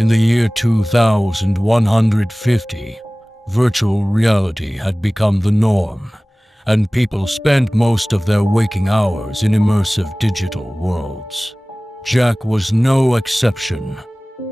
In the year 2150, virtual reality had become the norm, and people spent most of their waking hours in immersive digital worlds. Jack was no exception.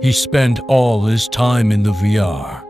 He spent all his time in the VR,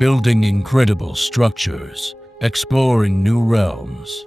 building incredible structures, exploring new realms,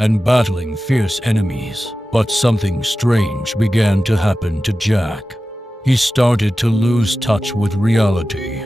and battling fierce enemies. But something strange began to happen to Jack. He started to lose touch with reality.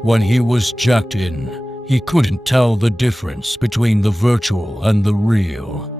When he was jacked in, he couldn't tell the difference between the virtual and the real.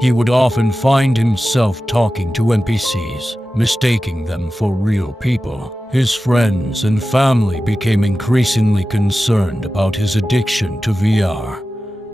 He would often find himself talking to NPCs, mistaking them for real people. His friends and family became increasingly concerned about his addiction to VR,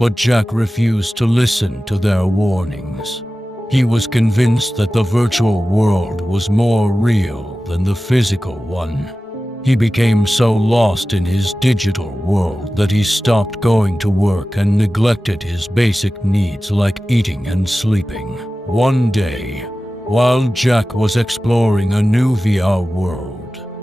but Jack refused to listen to their warnings. He was convinced that the virtual world was more real than the physical one. He became so lost in his digital world that he stopped going to work and neglected his basic needs like eating and sleeping. One day, while Jack was exploring a new VR world,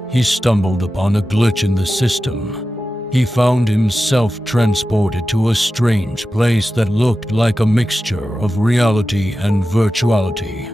he stumbled upon a glitch in the system. He found himself transported to a strange place that looked like a mixture of reality and virtuality.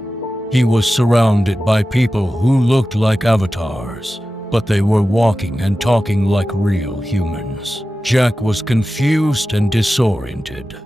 He was surrounded by people who looked like avatars, but they were walking and talking like real humans. Jack was confused and disoriented.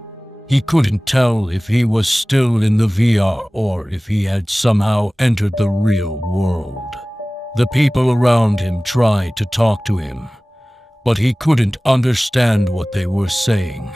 He couldn't tell if he was still in the VR or if he had somehow entered the real world. The people around him tried to talk to him, but he couldn't understand what they were saying.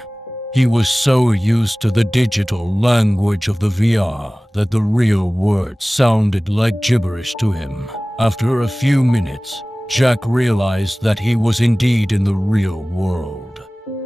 He was so used to the digital language of the VR that the real words sounded like gibberish to him. After a few minutes, Jack realized that he was indeed in the real world.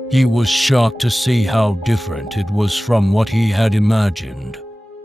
He was shocked to see how different it was from what he had imagined.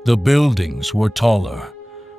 The buildings were taller,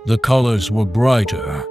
the colors were brighter,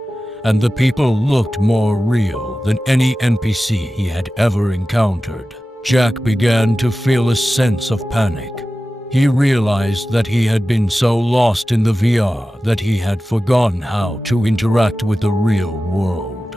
and the people looked more real than any NPC he had ever encountered. Jack began to feel a sense of panic. He realized that he had been so lost in the VR that he had forgotten how to interact with the real world.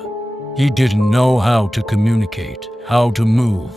He didn't know how to communicate, how to move,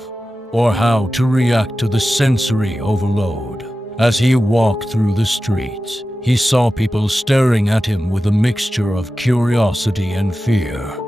or how to react to the sensory overload. As he walked through the streets, he saw people staring at him with a mixture of curiosity and fear.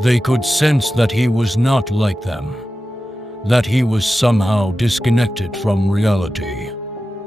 They could sense that he was not like them, that he was somehow disconnected from reality.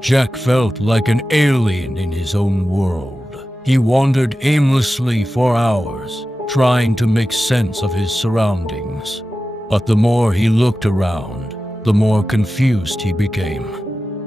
Jack felt like an alien in his own world. He wandered aimlessly for hours, trying to make sense of his surroundings. But the more he looked around, the more confused he became.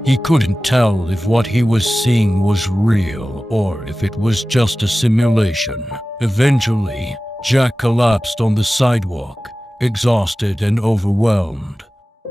He couldn't tell if what he was seeing was real or if it was just a simulation. Eventually, Jack collapsed on the sidewalk, exhausted and overwhelmed.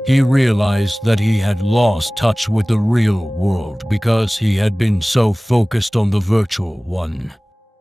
He realized that he had lost touch with the real world because he had been so focused on the virtual one.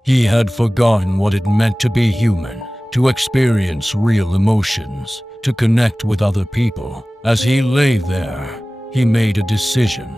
He had forgotten what it meant to be human, to experience real emotions, to connect with other people. As he lay there, he made a decision.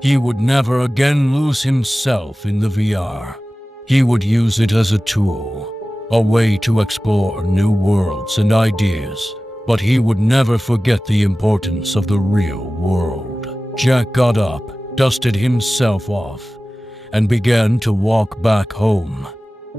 He would never again lose himself in the VR. He would use it as a tool, a way to explore new worlds and ideas but he would never forget the importance of the real world. Jack got up, dusted himself off, and began to walk back home.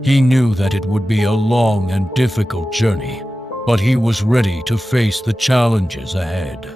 He knew that it would be a long and difficult journey, but he was ready to face the challenges ahead.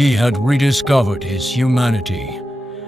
He had rediscovered his humanity,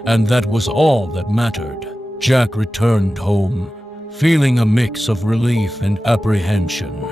and that was all that mattered. Jack returned home, feeling a mix of relief and apprehension.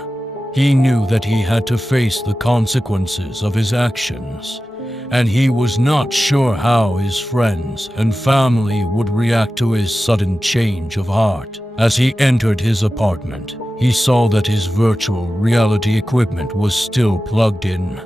He knew that he had to face the consequences of his actions, and he was not sure how his friends and family would react to his sudden change of heart. As he entered his apartment, he saw that his virtual reality equipment was still plugged in,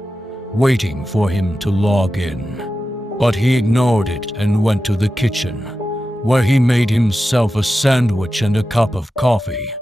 waiting for him to log in. But he ignored it and went to the kitchen, where he made himself a sandwich and a cup of coffee.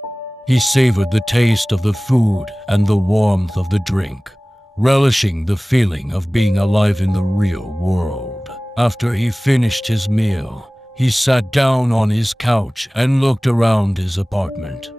He savored the taste of the food and the warmth of the drink, relishing the feeling of being alive in the real world. After he finished his meal, he sat down on his couch and looked around his apartment.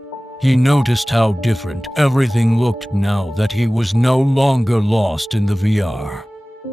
He noticed how different everything looked now that he was no longer lost in the VR.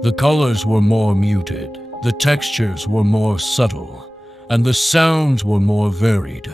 The colors were more muted, the textures were more subtle, and the sounds were more varied.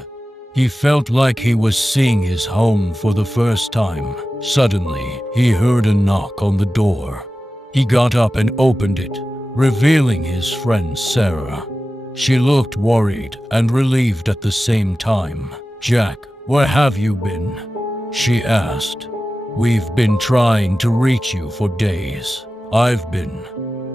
He felt like he was seeing his home for the first time. Suddenly, he heard a knock on the door. He got up and opened it, revealing his friend Sarah. She looked worried and relieved at the same time. Jack, where have you been? She asked. We've been trying to reach you for days. I've been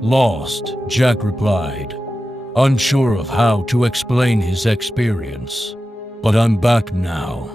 lost, Jack replied, unsure of how to explain his experience. But I'm back now,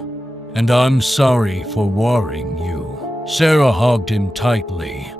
and I'm sorry for worrying you. Sarah hugged him tightly,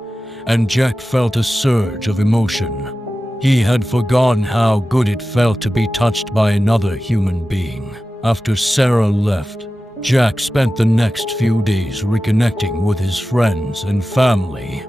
and Jack felt a surge of emotion. He had forgotten how good it felt to be touched by another human being. After Sarah left, Jack spent the next few days reconnecting with his friends and family.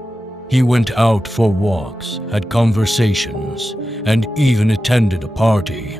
He went out for walks, had conversations, and even attended a party.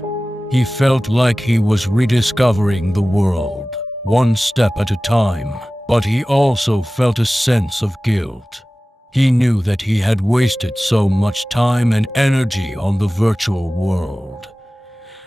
He felt like he was rediscovering the world, one step at a time, but he also felt a sense of guilt. He knew that he had wasted so much time and energy on the virtual world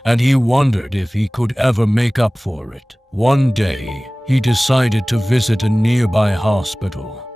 and he wondered if he could ever make up for it. One day, he decided to visit a nearby hospital,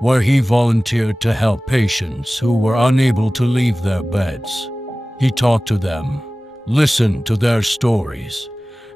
where he volunteered to help patients who were unable to leave their beds. He talked to them, listened to their stories,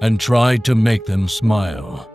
and tried to make them smile.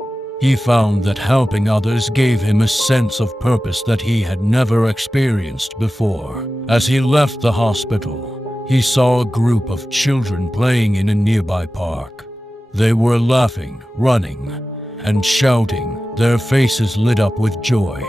He found that helping others gave him a sense of purpose that he had never experienced before. As he left the hospital, he saw a group of children playing in a nearby park. They were laughing, running, and shouting, their faces lit up with joy.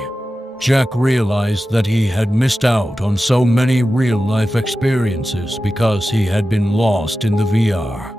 Jack realized that he had missed out on so many real-life experiences because he had been lost in the VR.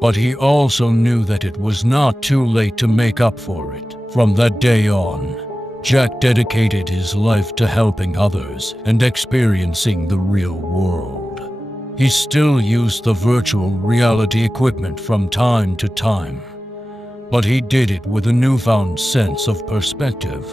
But he also knew that it was not too late to make up for it. From that day on, Jack dedicated his life to helping others and experiencing the real world. He still used the virtual reality equipment from time to time, but he did it with a newfound sense of perspective.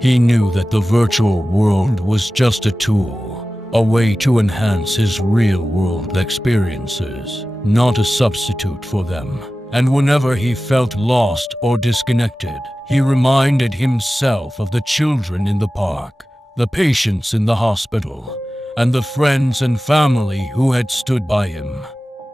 He knew that the virtual world was just a tool, a way to enhance his real-world experiences, not a substitute for them. And whenever he felt lost or disconnected, he reminded himself of the children in the park, the patients in the hospital, and the friends and family who had stood by him.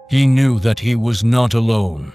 He knew that he was not alone,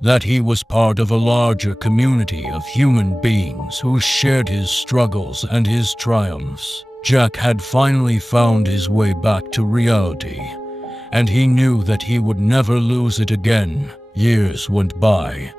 that he was part of a larger community of human beings who shared his struggles and his triumphs. Jack had finally found his way back to reality, and he knew that he would never lose it again. Years went by,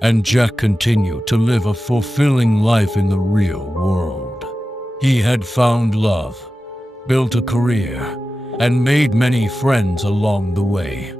and Jack continued to live a fulfilling life in the real world. He had found love, built a career, and made many friends along the way.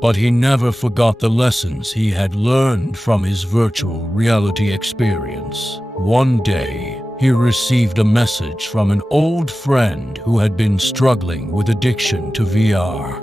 But he never forgot the lessons he had learned from his virtual reality experience. One day, he received a message from an old friend who had been struggling with addiction to VR.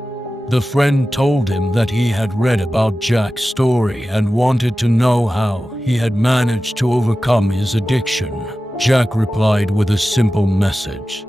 The friend told him that he had read about Jack's story and wanted to know how he had managed to overcome his addiction. Jack replied with a simple message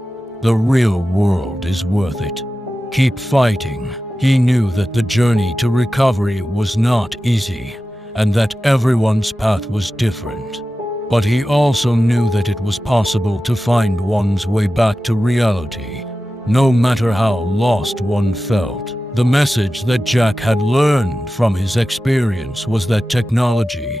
the real world is worth it. Keep fighting. He knew that the journey to recovery was not easy and that everyone's path was different. But he also knew that it was possible to find one's way back to reality, no matter how lost one felt. The message that Jack had learned from his experience was that technology,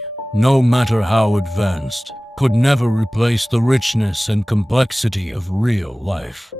no matter how advanced, could never replace the richness and complexity of real life.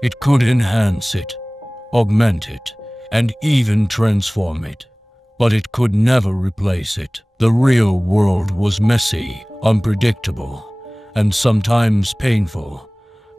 It could enhance it, augment it, and even transform it. But it could never replace it. The real world was messy, unpredictable, and sometimes painful.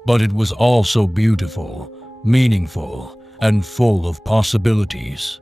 But it was also beautiful, meaningful, and full of possibilities.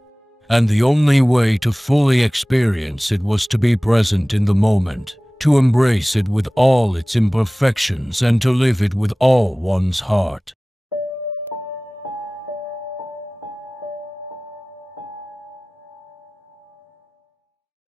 And the only way to fully experience it was to be present in the moment to embrace it with all its imperfections and to live it with all one's heart.